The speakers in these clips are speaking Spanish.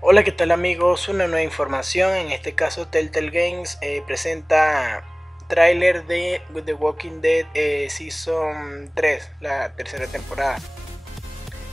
Hola, ¿qué tal amigos? Una nueva información, en este caso Telltale Games eh, presenta tráiler de The Walking Dead eh, Season 3, la tercera temporada.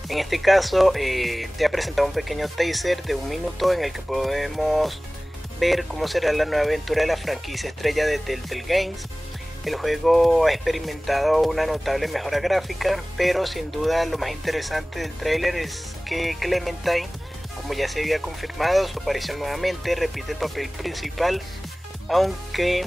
En este caso eh, te ha presentado un pequeño teaser de un minuto en el que podemos ver cómo será la nueva aventura de la franquicia estrella de Telltale Games. El juego ha experimentado una notable mejora gráfica, pero sin duda lo más interesante del tráiler es que Clementine como ya se había confirmado, su aparición nuevamente repite el papel principal, aunque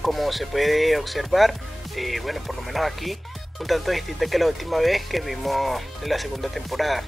como se puede observar, eh, bueno, por lo menos aquí, un tanto distinta que la última vez que vimos en la segunda temporada.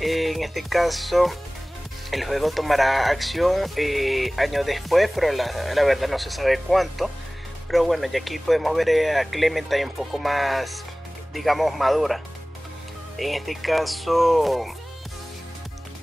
en este caso, el juego tomará acción eh, años después, pero la, verdad no se sabe cuánto. Pero bueno, ya aquí podemos ver a Clementine un poco más, digamos, madura. En este caso,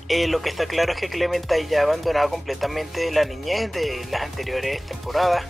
eh, lo que está claro es que Clementine ya ha abandonado completamente la niñez de las anteriores temporadas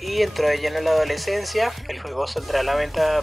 y entró lleno en la adolescencia. El juego saldrá a la venta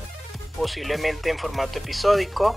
posiblemente en formato episódico,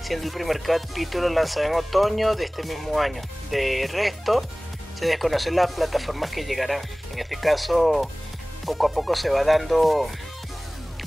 siendo el primer capítulo lanzado en otoño de este mismo año. De resto, se desconocen las plataformas que llegarán. En este caso, poco a poco se va dando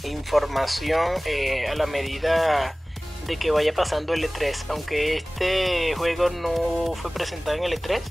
información eh, a la medida de que vaya pasando el E3. Aunque este juego no fue presentado en el E3,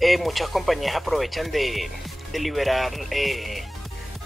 eh, muchas compañías aprovechan de, liberar eh,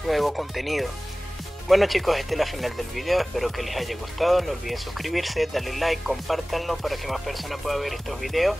nuevo contenido. Bueno chicos, esta es la final del video, espero que les haya gustado, no olviden suscribirse, darle like, compártanlo para que más personas puedan ver estos videos.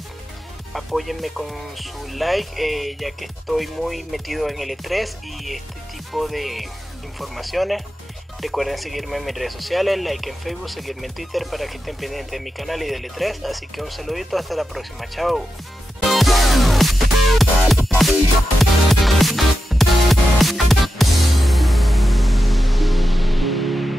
Apóyenme con su like, ya que estoy muy metido en el E3 y este de informaciones. Recuerden seguirme en mis redes sociales, like en Facebook, seguirme en Twitter para que estén pendientes de mi canal y del E3. Así que un saludito, hasta la próxima, chao.